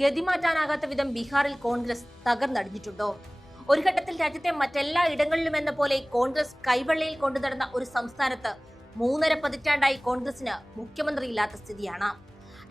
ഗതിമാറ്റാനാകാത്ത വിധം ബീഹാറിൽ കോൺഗ്രസ് തകർന്നടിഞ്ഞിട്ടുണ്ടോ? ഒരു ഘട്ടത്തിൽ രാജ്യത്തെ മറ്റെല്ലാ ഇടങ്ങളിലും എന്ന പോലെ കോൺഗ്രസ് കൈവെള്ളയിൽ കൊണ്ടു നടന്ന ഒരു സംസ്ഥാനത്ത് മൂന്നര പതിറ്റാണ്ടായി കോൺഗ്രസിന് മുഖ്യമന്ത്രി ഇല്ലാത്ത സ്ഥിതിയാണ്.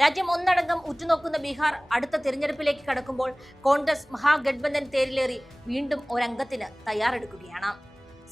രാജ്യം ഒന്നടങ്കം ഉറ്റുനോക്കുന്ന ബീഹാർ അടുത്ത തിരഞ്ഞെടുപ്പിലേക്ക് കടക്കുമ്പോൾ കോൺഗ്രസ് മഹാഗഡ്ബന്ധൻ തേരിലേറി വീണ്ടും ഒരംഗത്തിന് തയ്യാറെടുക്കുകയാണ്.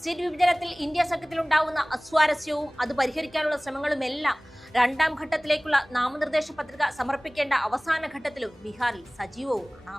സീറ്റ് വിഭജനത്തിൽ ഇന്ത്യ സഖ്യത്തിലുണ്ടാവുന്ന അസ്വാരസ്യവും അത് പരിഹരിക്കാനുള്ള ശ്രമങ്ങളുമെല്ലാം രണ്ടാം ഘട്ടത്തിലേക്കുള്ള നാമനിർദ്ദേശ പത്രിക സമർപ്പിക്കേണ്ട അവസാന ഘട്ടത്തിലും ബീഹാറിൽ സജീവവുമാണ്.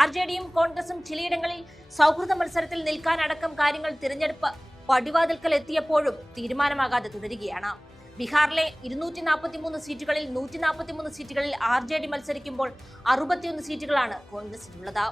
ആർ ജെ ഡിയും കോൺഗ്രസും ചിലയിടങ്ങളിൽ സൗഹൃദ മത്സരത്തിൽ നിൽക്കാനടക്കം കാര്യങ്ങൾ തിരഞ്ഞെടുപ്പ് പടിവാതിൽക്കൽ എത്തിയപ്പോഴും തീരുമാനമാകാതെ തുടരുകയാണ്. ബീഹാറിലെ ഇരുന്നൂറ്റി നാൽപ്പത്തി മൂന്ന് സീറ്റുകളിൽ നൂറ്റി നാൽപ്പത്തി മൂന്ന് സീറ്റുകളിൽ ആർ ജെ ഡി മത്സരിക്കുമ്പോൾ അറുപത്തിയൊന്ന് സീറ്റുകളാണ് കോൺഗ്രസിനുള്ളത്.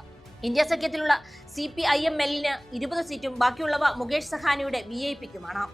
ഇന്ത്യ സഖ്യത്തിലുള്ള സി പി ഐ എം എല്ലിന് ഇരുപത് സീറ്റും ബാക്കിയുള്ളവ മുകേഷ് സഹാനിയുടെ വി ഐ പിക്കുമാണ്.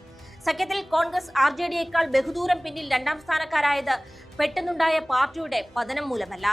സഖ്യത്തിൽ കോൺഗ്രസ് ആർ ജെ ഡിയേക്കാൾ ബഹുദൂരം പിന്നിൽ രണ്ടാം സ്ഥാനക്കാരായത് പെട്ടെന്നുണ്ടായ പാർട്ടിയുടെ പതനം മൂലമല്ല.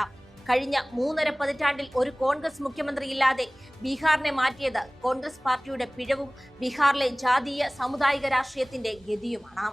കഴിഞ്ഞ മൂന്നര പതിറ്റാണ്ടിൽ ഒരു കോൺഗ്രസ് മുഖ്യമന്ത്രിയില്ലാതെ ബീഹാറിനെ മാറ്റിയത് കോൺഗ്രസ് പാർട്ടിയുടെ പിഴവും ബീഹാറിലെ ജാതീയ സാമുദായിക രാഷ്ട്രീയത്തിന്റെ ഗതിയുമാണ്.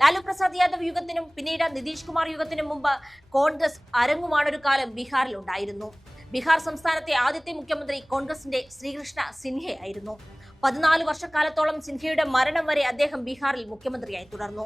ലാലു പ്രസാദ് യാദവ് യുഗത്തിനും പിന്നീട് നിതീഷ് കുമാർ യുഗത്തിനും മുമ്പ് കോൺഗ്രസ് അരങ്ങുമാണൊരു കാലം ബീഹാറിൽ ഉണ്ടായിരുന്നു. ബീഹാർ സംസ്ഥാനത്തെ ആദ്യത്തെ മുഖ്യമന്ത്രി കോൺഗ്രസിന്റെ ശ്രീകൃഷ്ണ സിൻഹയായിരുന്നു പതിനാല് വർഷക്കാലത്തോളം സിൻഹയുടെ മരണം വരെ അദ്ദേഹം ബീഹാറിൽ മുഖ്യമന്ത്രിയായി തുടർന്നു.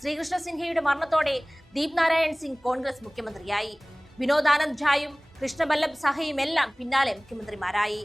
ശ്രീകൃഷ്ണ സിൻഹയുടെ മരണത്തോടെ ദീപ് നാരായൺ സിംഗ് കോൺഗ്രസ് മുഖ്യമന്ത്രിയായി. വിനോദാനന്ദ് ഝായും കൃഷ്ണബല്ലഭ് സഹയും എല്ലാം പിന്നാലെ മുഖ്യമന്ത്രിമാരായി.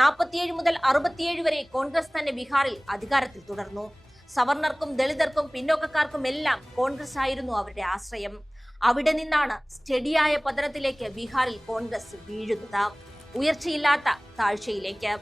നാൽപ്പത്തിയേഴ് മുതൽ അറുപത്തിയേഴ് വരെ കോൺഗ്രസ് തന്നെ ബീഹാറിൽ അധികാരത്തിൽ തുടർന്നു. സവർണർക്കും ദളിതർക്കും പിന്നോക്കക്കാർക്കും എല്ലാം കോൺഗ്രസ് ആയിരുന്നു അവരുടെ ആശ്രയം. അവിടെ നിന്നാണ് സ്റ്റഡിയായ പതനത്തിലേക്ക് ബീഹാറിൽ കോൺഗ്രസ് വീഴുന്നത്. ഉയർച്ചയില്ലാത്ത താഴ്ചയിലേക്ക്.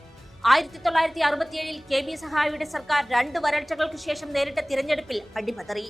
ആയിരത്തി തൊള്ളായിരത്തി അറുപത്തിയേഴിൽ കെ ബി സഹായിയുടെ സർക്കാർ രണ്ട് വരൾച്ചകൾക്ക് ശേഷം നേരിട്ട തിരഞ്ഞെടുപ്പിൽ അടിപതറി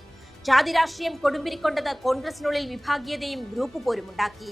ജാതി രാഷ്ട്രീയം കൊടുമ്പിരിക്കൊണ്ടത് കോൺഗ്രസിനുള്ളിൽ വിഭാഗീയതയും ഗ്രൂപ്പ് പോരും ഉണ്ടാക്കി.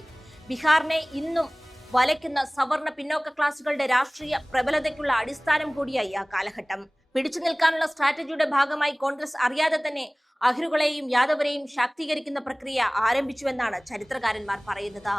ബീഹാറിനെ ഇന്നും വലയ്ക്കുന്ന സവർണ പിന്നോക്ക ക്ലാസുകളുടെ രാഷ്ട്രീയ പ്രബലതയ്ക്കുള്ള അടിസ്ഥാനം കൂടിയായി ആ കാലഘട്ടം. പിടിച്ചു നിൽക്കാനുള്ള സ്ട്രാറ്റജിയുടെ ഭാഗമായി കോൺഗ്രസ് അറിയാതെ തന്നെ അഹിറുകളെയും യാദവരെയും ശാക്തീകരിക്കുന്ന പ്രക്രിയ ആരംഭിച്ചുവെന്നാണ് ചരിത്രകാരന്മാർ പറയുന്നത്.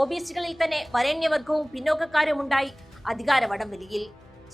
ഒ ബി സികളിൽ തന്നെ വരേണ്യവർഗവും പിന്നോക്കക്കാരും ഉണ്ടായി അധികാര വടംവലിയിൽ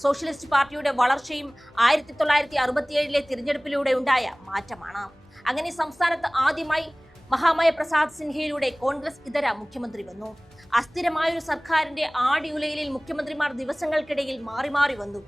സോഷ്യലിസ്റ്റ് പാർട്ടിയുടെ വളർച്ചയും ആയിരത്തി തൊള്ളായിരത്തി അറുപത്തിയേഴിലെ തിരഞ്ഞെടുപ്പിലൂടെ ഉണ്ടായ മാറ്റമാണ്. അങ്ങനെ സംസ്ഥാനത്ത് ആദ്യമായി മഹാമായ പ്രസാദ് സിൻഹയിലൂടെ കോൺഗ്രസ് ഇതര മുഖ്യമന്ത്രി വന്നു. അസ്ഥിരമായൊരു സർക്കാരിന്റെ ആടിയുലയിലിൽ മുഖ്യമന്ത്രിമാർ ദിവസങ്ങൾക്കിടയിൽ മാറി മാറി വന്നു.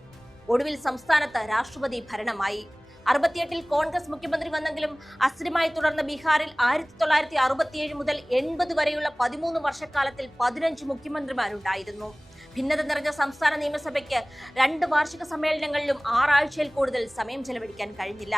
ഒടുവിൽ സംസ്ഥാനത്ത് രാഷ്ട്രപതി ഭരണമായി. അറുപത്തിയെട്ടിൽ കോൺഗ്രസ് മുഖ്യമന്ത്രി വന്നെങ്കിലും അസ്ഥിരമായി തുടർന്ന ബീഹാറിൽ ആയിരത്തി തൊള്ളായിരത്തി അറുപത്തിയേഴ് മുതൽ എൺപത് വരെയുള്ള പതിമൂന്ന് വർഷക്കാലത്തിൽ പതിനഞ്ച് മുഖ്യമന്ത്രിമാരുണ്ടായിരുന്നു. ഭിന്നത നിറഞ്ഞ സംസ്ഥാന നിയമസഭയ്ക്ക് രണ്ട് വാർഷിക സമ്മേളനങ്ങളിലും ആറാഴ്ചയിൽ കൂടുതൽ സമയം ചെലവഴിക്കാൻ കഴിഞ്ഞില്ല.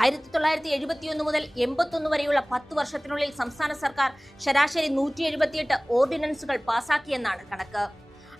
ആയിരത്തി തൊള്ളായിരത്തി എഴുപത്തിയൊന്ന് മുതൽ എൺപത്തൊന്ന് വരെയുള്ള പത്ത് വർഷത്തിനുള്ളിൽ സംസ്ഥാന സർക്കാർ ശരാശരി നൂറ്റി എഴുപത്തിയെട്ട് ഓർഡിനൻസുകൾ പാസാക്കിയെന്നാണ് കണക്ക്.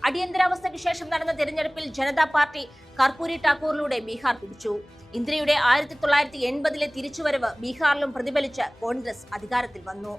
അടിയന്തരാവസ്ഥയ്ക്ക് ശേഷം നടന്ന തെരഞ്ഞെടുപ്പിൽ ജനതാ പാർട്ടി കർപ്പൂരി ടാക്കൂറിലൂടെ ബീഹാർ പിടിച്ചു. ഇന്ദിരയുടെ ആയിരത്തി തൊള്ളായിരത്തി എൺപതിലെ തിരിച്ചുവരവ് ബീഹാറിലും പ്രതിഫലിച്ച് കോൺഗ്രസ് അധികാരത്തിൽ വന്നു.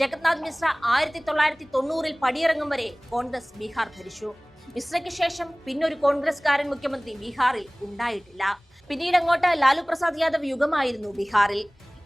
ജഗന്നാഥ് മിശ്ര ആയിരത്തി തൊള്ളായിരത്തി തൊണ്ണൂറിൽ പടിയിറങ്ങും വരെ കോൺഗ്രസ് ബീഹാർ ഭരിച്ചു. മിശ്രയ്ക്ക് ശേഷം പിന്നൊരു കോൺഗ്രസ്കാരൻ മുഖ്യമന്ത്രി ബീഹാറിൽ ഉണ്ടായിട്ടില്ല. പിന്നീട് അങ്ങോട്ട് ലാലു പ്രസാദ് യാദവ് യുഗമായിരുന്നു ബീഹാറിൽ.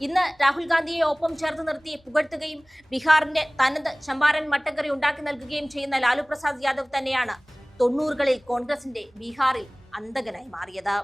ഇന്ന് രാഹുൽ ഗാന്ധിയെ ഒപ്പം ചേർത്ത് നിർത്തി പുകഴ്ത്തുകയും ബീഹാറിന്റെ തനത് ചമ്പാരൻ മട്ടക്കറി ഉണ്ടാക്കി നൽകുകയും ചെയ്യുന്ന ലാലു പ്രസാദ് യാദവ് തന്നെയാണ് തൊണ്ണൂറുകളിൽ കോൺഗ്രസിന്റെ ബീഹാറിൽ അന്തകനായി മാറിയത്.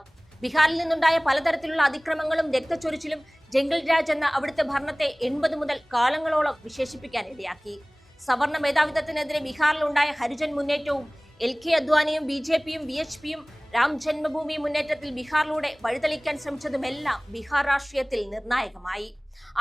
ബീഹാറിൽ നിന്നുണ്ടായ പലതരത്തിലുള്ള അതിക്രമങ്ങളും രക്തച്ചൊരിച്ചിലും ജംഗിൾ രാജ് എന്ന അവിടുത്തെ ഭരണത്തെ എൺപത് മുതൽ കാലങ്ങളോളം വിശേഷിപ്പിക്കാൻ ഇടയാക്കി. സവർണ മേധാവിത്വത്തിനെതിരെ ബീഹാറിലുണ്ടായ ഹരിജൻ മുന്നേറ്റവും എൽ കെ അദ്വാനിയും ബി ജെ പിയും ബി എച്ച് പിയും രാം ജന്മഭൂമി മുന്നേറ്റത്തിൽ ബീഹാറിലൂടെ വഴിതെളിക്കാൻ ശ്രമിച്ചതുമെല്ലാം ബീഹാർ രാഷ്ട്രീയത്തിൽ നിർണായകമായി.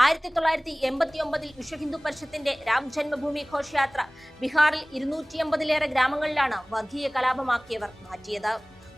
ആയിരത്തി തൊള്ളായിരത്തി എൺപത്തി ഒമ്പതിൽ വിശ്വ ഹിന്ദു പരിഷത്തിന്റെ രാം ജന്മഭൂമി ഘോഷയാത്ര ബീഹാറിൽ ഇരുന്നൂറ്റി അമ്പതിലേറെ ഗ്രാമങ്ങളിലാണ് വർഗീയ കലാപമാക്കിയവർ മാറ്റിയത്.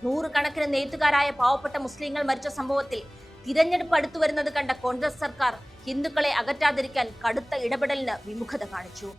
നൂറുകണക്കിന് നെയ്ത്തുകാരായ പാവപ്പെട്ട മുസ്ലിങ്ങൾ മരിച്ച സംഭവത്തിൽ തിരഞ്ഞെടുപ്പ് അടുത്തു വരുന്നത് കണ്ട കോൺഗ്രസ് സർക്കാർ ഹിന്ദുക്കളെ അകറ്റാതിരിക്കാൻ കടുത്ത ഇടപെടലിന് വിമുഖത കാണിച്ചു.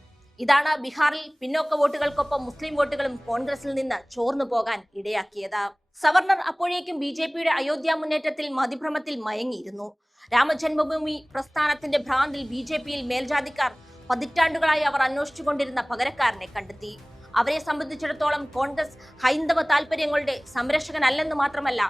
ഇതാണ് ബീഹാറിൽ പിന്നോക്ക വോട്ടുകൾക്കൊപ്പം മുസ്ലിം വോട്ടുകളും കോൺഗ്രസിൽ നിന്ന് ചോർന്നു പോകാൻ ഇടയാക്കിയത്. സവർണർ അപ്പോഴേക്കും ബി ജെ പിയുടെ അയോധ്യ മുന്നേറ്റത്തിൽ മതിഭ്രമത്തിൽ മയങ്ങിയിരുന്നു. രാമജന്മഭൂമി പ്രസ്ഥാനത്തിന്റെ ഭ്രാന്തിൽ ബി ജെ പിയിൽ മേൽജാതിക്കാർ പതിറ്റാണ്ടുകളായി അവർ അന്വേഷിച്ചുകൊണ്ടിരുന്ന പകരക്കാരനെ കണ്ടെത്തി. അവരെ സംബന്ധിച്ചിടത്തോളം കോൺഗ്രസ് ഹൈന്ദവ താൽപര്യങ്ങളുടെ സംരക്ഷകനല്ലെന്ന് മാത്രമല്ല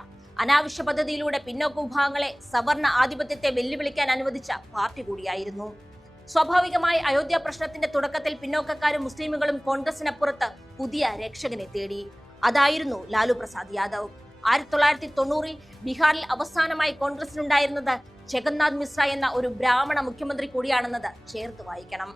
അനാവശ്യ പദ്ധതിയിലൂടെ പിന്നോക്ക വിഭാഗങ്ങളെ സവർണ ആധിപത്യത്തെ വെല്ലുവിളിക്കാൻ അനുവദിച്ച പാർട്ടി കൂടിയായിരുന്നു. സ്വാഭാവികമായി അയോധ്യ പ്രശ്നത്തിന്റെ തുടക്കത്തിൽ പിന്നോക്കക്കാരും മുസ്ലിമുകളും കോൺഗ്രസിനപ്പുറത്ത് പുതിയ രക്ഷകനെ തേടി. അതായിരുന്നു ലാലു പ്രസാദ് യാദവ്. ആയിരത്തി തൊള്ളായിരത്തി തൊണ്ണൂറിൽ ബീഹാറിൽ അവസാനമായി കോൺഗ്രസിനുണ്ടായിരുന്നത് ജഗന്നാഥ് മിശ്ര എന്ന ഒരു ബ്രാഹ്മണ മുഖ്യമന്ത്രി കൂടിയാണെന്നത് ചേർത്ത് വായിക്കണം.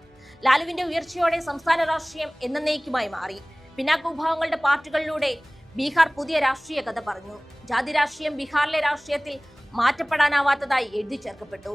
ലാലുവിന്റെ ഉയർച്ചയോടെ സംസ്ഥാന രാഷ്ട്രീയം എന്നേക്കുമായി മാറി. പിന്നാക്ക വിഭാഗങ്ങളുടെ പാർട്ടികളിലൂടെ ബീഹാർ പുതിയ രാഷ്ട്രീയ കഥ പറഞ്ഞു. ജാതി രാഷ്ട്രീയം ബീഹാറിലെ രാഷ്ട്രീയത്തിൽ മാറ്റപ്പെടാനാവാത്തതായി എഴുതി ചേർക്കപ്പെട്ടു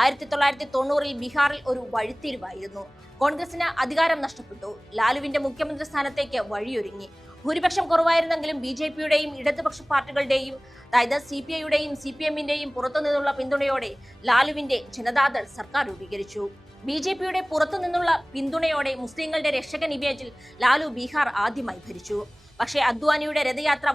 ആയിരത്തി തൊള്ളായിരത്തി തൊണ്ണൂറിൽ ബീഹാറിൽ ഒരു വഴിത്തിരിവായിരുന്നു. കോൺഗ്രസിന് അധികാരം നഷ്ടപ്പെട്ടു. ലാലുവിന്റെ മുഖ്യമന്ത്രി സ്ഥാനത്തേക്ക് വഴിയൊരുങ്ങി. ഭൂരിപക്ഷം കുറവായിരുന്നെങ്കിലും ബി ജെ പിയുടെയും ഇടതുപക്ഷ പാർട്ടികളുടെയും അതായത് സി പി ഐയുടെയും സി പി എമ്മിന്റെയും പുറത്തുനിന്നുള്ള പിന്തുണയോടെ ലാലുവിന്റെ ജനതാദൾ സർക്കാർ രൂപീകരിച്ചു. ബി ജെ പിയുടെ പുറത്തുനിന്നുള്ള പിന്തുണയോടെ മുസ്ലിങ്ങളുടെ രക്ഷകൻ ഇമേജിൽ ലാലു ബീഹാർ ആദ്യമായി ഭരിച്ചു. പക്ഷേ അദ്വാനിയുടെ രഥയാത്ര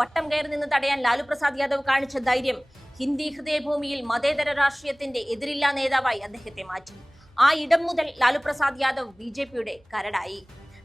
വട്ടം കയറി നിന്ന് തടയാൻ ലാലു പ്രസാദ് യാദവ് കാണിച്ച ധൈര്യം. ഹിന്ദി ഹൃദയഭൂമിയിൽ മതേതര രാഷ്ട്രീയത്തിന്റെ എതിരില്ലാ നേതാവായി അദ്ദേഹത്തെ മാറ്റി. ആ ഇടം മുതൽ ലാലു പ്രസാദ് യാദവ് ബി ജെ പിയുടെ കരടായി.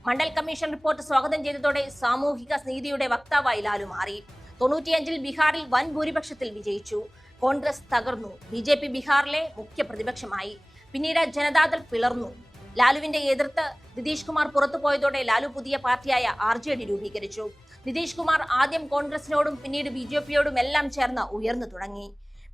മണ്ഡൽ കമ്മീഷൻ റിപ്പോർട്ട് സ്വാഗതം ചെയ്തതോടെ സാമൂഹിക നീതിയുടെ വക്താവായി ലാലു മാറി. തൊണ്ണൂറ്റിയഞ്ചിൽ ബീഹാറിൽ വൻ ഭൂരിപക്ഷത്തിൽ വിജയിച്ചു. കോൺഗ്രസ് തകർന്നു. ബി ജെ പി ബീഹാറിലെ മുഖ്യ പ്രതിപക്ഷമായി. പിന്നീട് ജനതാദൾ പിളർന്നു. ലാലുവിന്റെ എതിർത്ത് നിതീഷ് കുമാർ പുറത്തു പോയതോടെ ലാലു പുതിയ പാർട്ടിയായ ആർ ജെ ഡി രൂപീകരിച്ചു. നിതീഷ് കുമാർ ആദ്യം കോൺഗ്രസിനോടും പിന്നീട് ബി ജെ പിയോടും എല്ലാം ചേർന്ന് ഉയർന്നു തുടങ്ങി.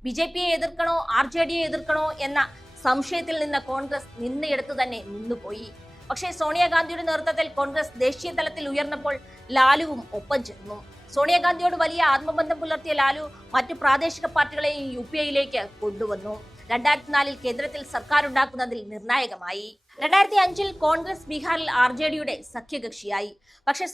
ബി ജെ പിയെ എതിർക്കണോ ആർ ജെ ഡിയെ എതിർക്കണോ എന്ന സംശയത്തിൽ നിന്ന് കോൺഗ്രസ് നിന്നെടുത്തു തന്നെ നിന്നുപോയി പക്ഷേ സോണിയാഗാന്ധിയുടെ നേതൃത്വത്തിൽ കോൺഗ്രസ് ദേശീയ തലത്തിൽ ഉയർന്നപ്പോൾ ലാലുവും ഒപ്പം ചേർന്നു. സോണിയാഗാന്ധിയോട് വലിയ ആത്മബന്ധം പുലർത്തിയ ലാലു മറ്റു പ്രാദേശിക പാർട്ടികളെയും യു പി ഐയിലേക്ക് കൊണ്ടുവന്നു. രണ്ടായിരത്തി നാലിൽ കേന്ദ്രത്തിൽ സർക്കാർ ഉണ്ടാക്കുന്നതിൽ നിർണായകമായി. രണ്ടായിരത്തി അഞ്ചിൽ കോൺഗ്രസ് ബീഹാറിൽ ആർ ജെ ഡിയുടെ സഖ്യകക്ഷിയായി. പക്ഷെ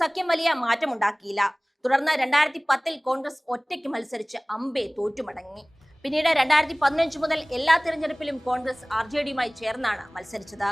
സഖ്യം വലിയ മാറ്റമുണ്ടാക്കിയില്ല. തുടർന്ന് രണ്ടായിരത്തി പത്തിൽ കോൺഗ്രസ് ഒറ്റയ്ക്ക് മത്സരിച്ച് അമ്പെ തോറ്റുമടങ്ങി. പിന്നീട് രണ്ടായിരത്തി പതിനഞ്ച് മുതൽ എല്ലാ തിരഞ്ഞെടുപ്പിലും കോൺഗ്രസ് ആർ ജെ ഡിയുമായി ചേർന്നാണ് മത്സരിച്ചത്.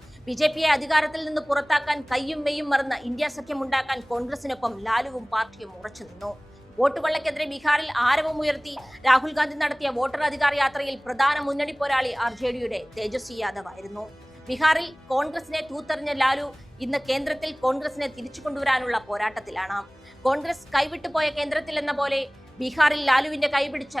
ബി ജെ പിയെ അധികാരത്തിൽ നിന്ന് പുറത്താക്കാൻ കയ്യും മെയ്യും മറന്ന് ഇന്ത്യ സഖ്യം ഉണ്ടാക്കാൻ കോൺഗ്രസിനൊപ്പം ലാലുവും പാർട്ടിയും ഉറച്ചു നിന്നു. വോട്ട് കൊള്ളക്കെതിരെ ബീഹാറിൽ ആരവമുയർത്തി രാഹുൽ ഗാന്ധി നടത്തിയ വോട്ടർ അധികാര യാത്രയിൽ പ്രധാന മുന്നണി പോരാളി ആർ ജെ ഡിയുടെ തേജസ്വി യാദവ് ആയിരുന്നു ബീഹാറിൽ കോൺഗ്രസിനെ തൂത്തെറിഞ്ഞ ലാലു ഇന്ന് കേന്ദ്രത്തിൽ കോൺഗ്രസിനെ തിരിച്ചു കൊണ്ടുവരാനുള്ള പോരാട്ടത്തിലാണ്. കോൺഗ്രസ് കൈവിട്ടുപോയ കേന്ദ്രത്തിൽ എന്ന പോലെ ബീഹാറിൽ ലാലുവിന്റെ കൈപിടിച്ച്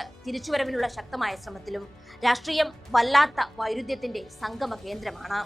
തിരിച്ചുവരവിനുള്ള ശക്തമായ ശ്രമത്തിലും രാഷ്ട്രീയം വല്ലാത്ത വൈരുദ്ധ്യത്തിന്റെ സംഗമ കേന്ദ്രമാണ്